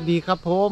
สดีครับผม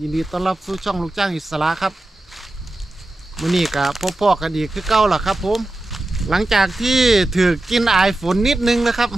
ยินดีต้อนรับสู่ช่องลูกจ้างอิสระครับมื้อนี้กับพ่อพ่อๆกันดีคือเก้าล่ะครับผม หลังจากที่ถือกินอายฝนนิดนึงนะครับ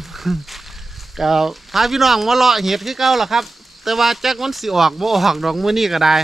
กับพาพี่น้องมาเลาะเห็ดคือเก้าล่ะครับ แต่ว่าแจ็คมันสิออกบ่ออกดอกมื้อนี้ก็ได้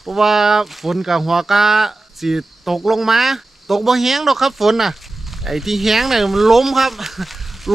เพราะว่าฝนกับหัวกาสิตกลงมา ตกบ่แห้งดอกครับ ฝนน่ะ ไอ้ที่แห้งเนี่ยมันล้มครับ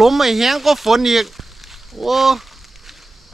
ล้มไม่แห้งก็ฝนอีกโอ้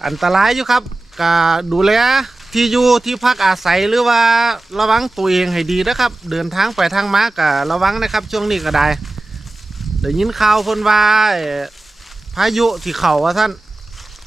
อันตรายอยู่ครับ ก็ดูแลที่อยู่ที่พักอาศัยหรือว่าระวังตัวเองให้ดีนะครับ เดินทางไปทางมาก็ระวังนะครับ ช่วงนี้ก็ได้เดี๋ยวยินข่าวคนว่าพายุที่เขาว่าท่าน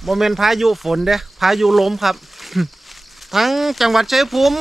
โมเมนต์พายุฝนเด้พายุลมครับ ทั้งจังหวัดชัยภูมิ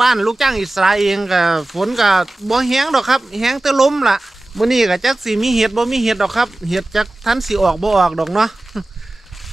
บ้านลูกจ้างอิสราเอลกับฝนกับบ่แห้งดอกครับแห้งแต่ลมล่ะมื้อนี้ก็จักสิมีเห็ดบ่มีเห็ดดอกครับ เห็ดจักทันสิออกบ่ออกดอกเนาะ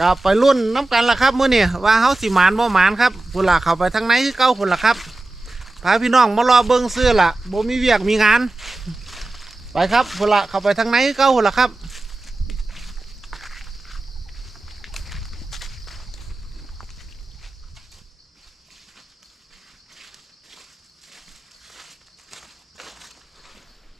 ก็ไปรุ่นน้ำกันละครับมื่อนี่ว่าเฮาสิหมานบ่หมานครับพุ่นละเข้าไปทางไหนคือเก้าพุ่นละครับพาพี่น้องมารอเบิ้งซื้อละบ่มีเวียกมีงาน ไปครับพุ่นละเข้าไปทางไหนคือเก้าพุ่นละครับ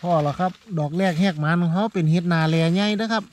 พ่อแล้วครับ ดอกแรกแหกหมันของเขาเป็นเห็ดนาแลใหญ่นะครับ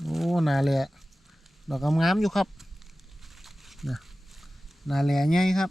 โอ้นาแลดอกงามๆอยู่ครับนะนาแลใหญ่ครับ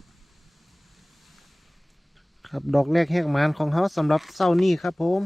ครับดอกแรกแหกหมันของเขาสำหรับเศร้านี่ครับผม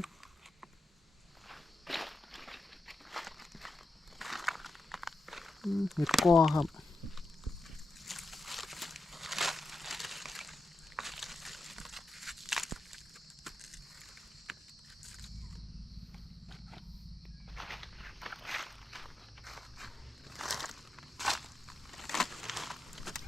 อืมเห็ดกอครับ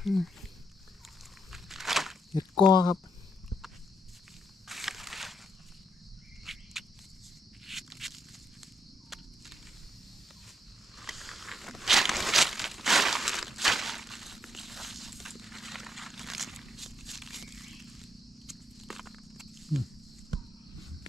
เห็ดกอครับ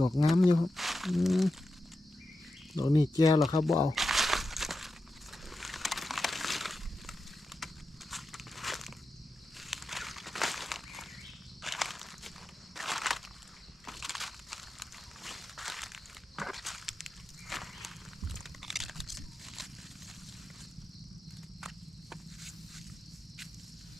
ดอกงามอยู่ครับดอกนี่แก่แล้วครับบ่เอา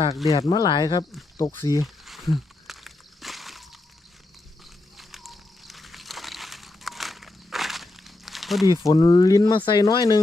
ตากแดดมาหลายครับ ตกสีพอดีฝนลิ้นมาใส่น้อยหนึ่ง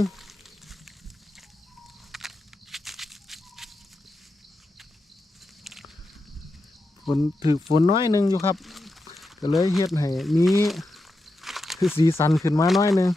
ฝนถือฝนน้อยหนึ่งอยู่ครับ ก็เลยเฮ็ดให้มีคือสีสันขึ้นมาน้อยหนึ่ง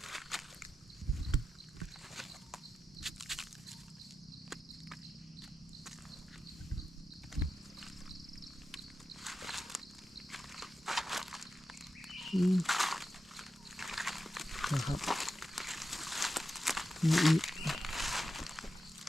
นะครับมีอีก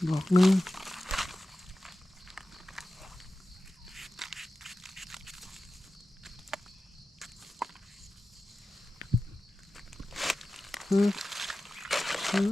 ดอกนึง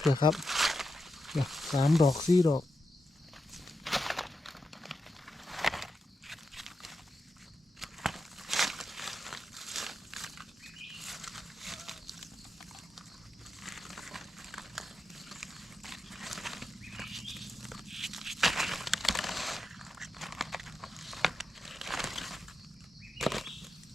เดี๋ยวครับเดี๋ยวสามดอกสี่ดอก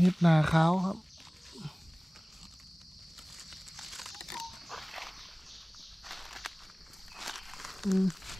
เห็ดนาขาวครับ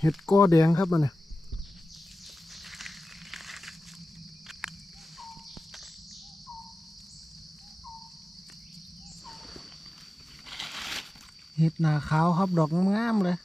เห็ดกอแดงครับมันเนี่ยเห็ดหนาขาวครับดอกงามๆเลย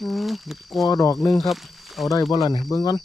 อืมเห็ดกอดอกหนึงครับ เอาได้บ่ล่ะเนี่ยเบิ่งก่อน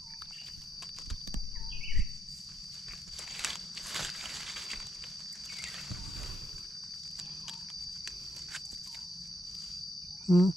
อืม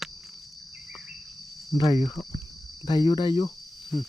ได้อยู่ครับ ได้อยู่ได้อยู่อืม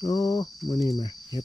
โอ้มือนี่ไหมเห็ด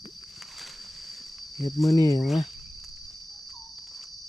เห็ดมือนี่ไหม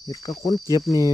เห็ดกับคนเจ็บนี่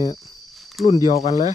รุ่นเดียวกันเลย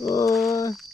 โอ้ย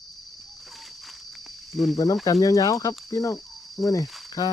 รุ่นไปน้ำกันยาวๆครับ พี่น้องเมื่อนี่ข้า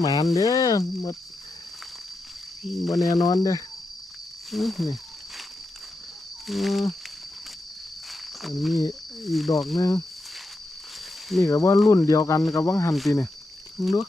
หมานเด้อหมดบนแน่นอนเด้อนี่อันนี้อีกดอกนึงนี่กับว่ารุ่นเดียวกันกับวังหันตีเนี่ยดู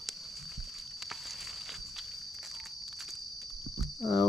เอา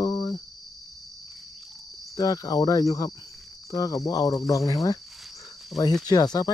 เจ้าก็เอาได้อยู่ครับก็กับบ่าเอาดอกดอกๆนี่เห็นไหมไปเฮ็ดเชือกซะไป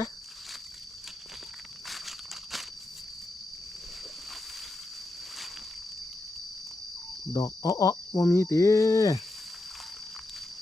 ดอกอ้ออ้อว่ามีตี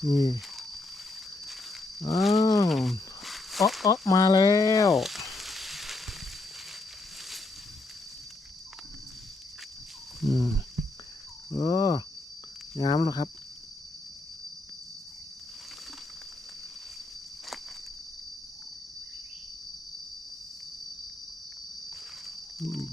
นี่ อ้าวอ้ออมาแล้วอืมเอองามแล้วครับ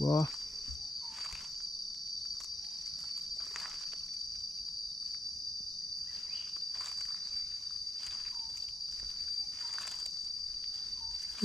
บ่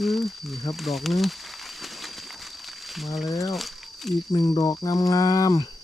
นี่ครับดอกนึงมาแล้วอีกหนึ่งดอกงามๆ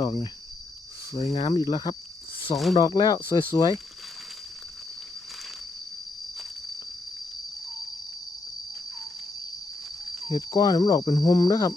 ดอกนี่สวยงามอีกแล้วครับสองดอกแล้วสวยๆเห็ดก้อนมันออกเป็นหมนะครับ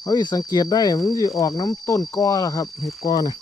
เขาสิสังเกตได้มันจะออกน้ำต้นก้อนละครับ เห็ดก้อนเนี่ย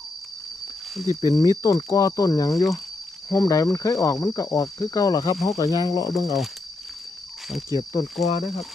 มันจะเป็นมีต้นก้อต้นหยังอยู่หมใดมันเคยออกมันก็ออกคือเก่าละครับเขาก็ย่างเลาะเบิ่งเอา สังเกตต้นก้อด้วยครับ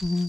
อืม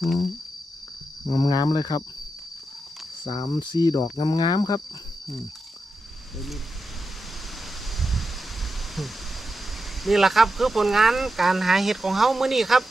อืมงามๆเลยครับสามสี่ดอกงามๆครับนี่แหละครับคือผลงานการหาเห็ดของเฮาเมื้อนี้ครับ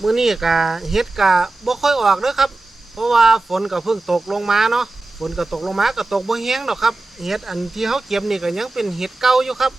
มื้อนี้ก็เห็ดก็บ่ค่อยออกเด้อครับ เพราะว่าฝนก็เพิ่งตกลงมาเนาะฝนก็ตกลงมาก็ตกบ่แห้งดอกครับเห็ดอันที่เฮาเก็บนี่ก็ยังเป็นเห็ดเก่าอยู่ครับ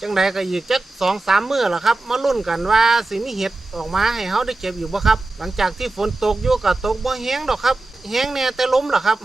จังใดก็อีกจัก2-3มื้อล่ะครับมาลุ้นกันว่าสิมีเห็ดออกมาให้เฮาได้เก็บอยู่บ่ครับ หลังจากที่ฝนตกอยู่ก็ตกบ่แห้งดอกครับแห้งแน่แต่ลมล่ะครับ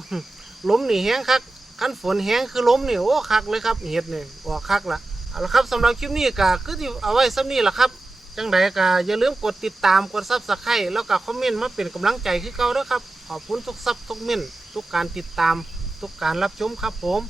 ลมนี่แห้งคักคันฝนแห้งคือลมนี่โอ้คักเลยครับเห็ดนี่ออกคักละเอาละครับสำหรับคลิปนี้ก็คือที่เอาไว้ซ้ำนี้แหละครับ จังใดก็อย่าลืมกดติดตามกดซับสไครต์แล้วก็คอมเมนต์มาเป็นกำลังใจให้เขาด้วยครับ ขอบคุณทุกซับทุกเมนทุกการติดตาม ทุกการรับชมครับผม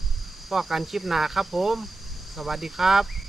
พอกันคลิปหน้าครับผม สวัสดีครับ